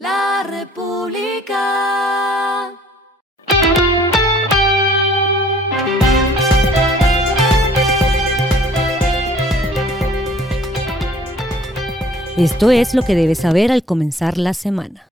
La República. Esto es lo que debes saber al comenzar la semana.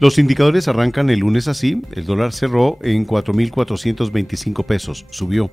Los indicadores arrancan el lunes así. El dólar cerró en 4.425 pesos, subió.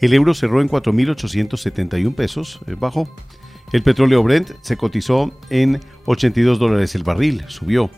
El euro cerró en 4.871 pesos, eh, bajó. El petróleo Brent se cotizó en 82 dólares el barril, subió.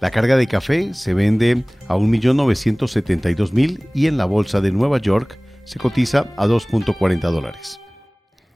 La carga de café se vende a 1.972.000 y en la bolsa de Nueva York se cotiza a 2.40 dólares.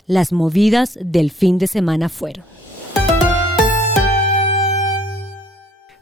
Las movidas del fin de semana fueron.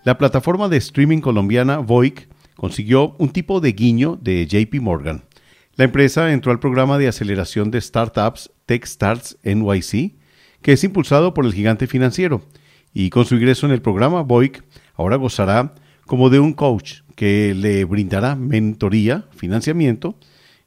La plataforma de streaming colombiana Voic consiguió un tipo de guiño de JP Morgan. La empresa entró al programa de aceleración de startups TechStarts NYC, que es impulsado por el gigante financiero, y con su ingreso en el programa, Voic ahora gozará como de un coach que le brindará mentoría, financiamiento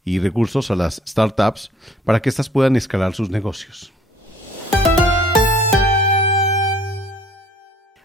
y recursos a las startups para que éstas puedan escalar sus negocios.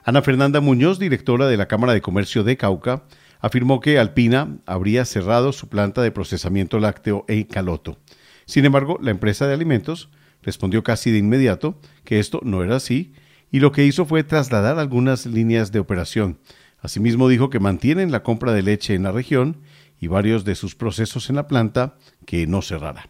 Ana Fernanda Muñoz, directora de la Cámara de Comercio de Cauca, afirmó que Alpina habría cerrado su planta de procesamiento lácteo en Caloto. Sin embargo, la empresa de alimentos respondió casi de inmediato que esto no era así y lo que hizo fue trasladar algunas líneas de operación. Asimismo dijo que mantienen la compra de leche en la región y varios de sus procesos en la planta que no cerrará.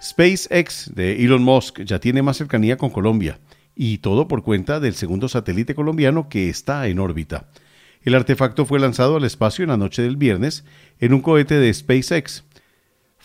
SpaceX de Elon Musk ya tiene más cercanía con Colombia, y todo por cuenta del segundo satélite colombiano que está en órbita. El artefacto fue lanzado al espacio en la noche del viernes en un cohete de SpaceX.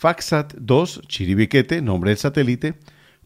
Faxat 2 Chiribiquete, nombre del satélite,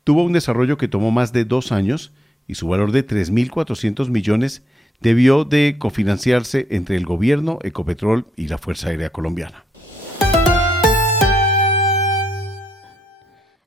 tuvo un desarrollo que tomó más de dos años y su valor de 3.400 millones debió de cofinanciarse entre el gobierno, Ecopetrol y la Fuerza Aérea Colombiana.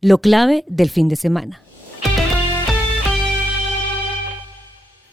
Lo clave del fin de semana.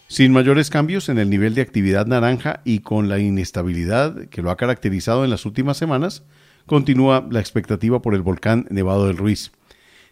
Sin mayores cambios en el nivel de actividad naranja y con la inestabilidad que lo ha caracterizado en las últimas semanas, continúa la expectativa por el volcán Nevado del Ruiz.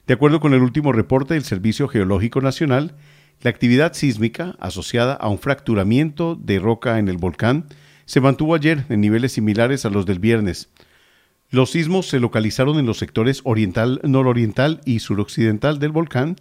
De acuerdo con el último reporte del Servicio Geológico Nacional, la actividad sísmica asociada a un fracturamiento de roca en el volcán se mantuvo ayer en niveles similares a los del viernes, los sismos se localizaron en los sectores oriental, nororiental y suroccidental del volcán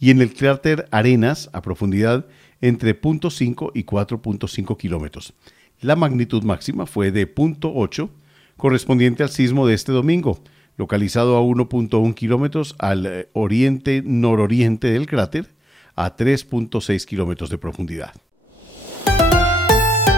y en el cráter Arenas a profundidad entre 0.5 y 4.5 kilómetros. La magnitud máxima fue de 0.8, correspondiente al sismo de este domingo, localizado a 1.1 kilómetros al eh, oriente-nororiente del cráter, a 3.6 kilómetros de profundidad.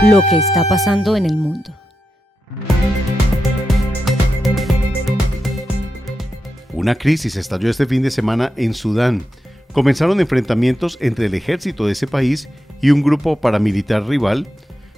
Lo que está pasando en el mundo. Una crisis estalló este fin de semana en Sudán. Comenzaron enfrentamientos entre el ejército de ese país y un grupo paramilitar rival,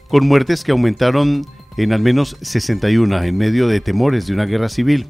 con muertes que aumentaron en al menos 61 en medio de temores de una guerra civil.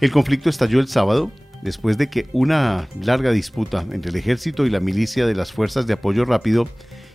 El conflicto estalló el sábado después de que una larga disputa entre el ejército y la milicia de las fuerzas de apoyo rápido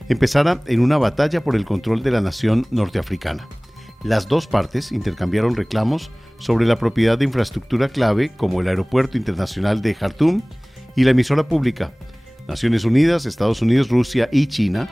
empezara en una batalla por el control de la nación norteafricana. Las dos partes intercambiaron reclamos sobre la propiedad de infraestructura clave como el Aeropuerto Internacional de Jartum y la emisora pública. Naciones Unidas, Estados Unidos, Rusia y China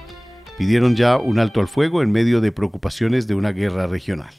pidieron ya un alto al fuego en medio de preocupaciones de una guerra regional.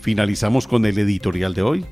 Finalizamos con el editorial de hoy.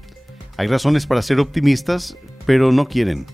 Hay razones para ser optimistas, pero no quieren.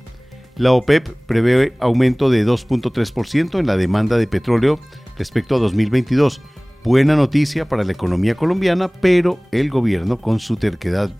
La OPEP prevé aumento de 2.3% en la demanda de petróleo respecto a 2022. Buena noticia para la economía colombiana, pero el gobierno con su terquedad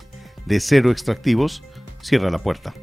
de cero extractivos cierra la puerta.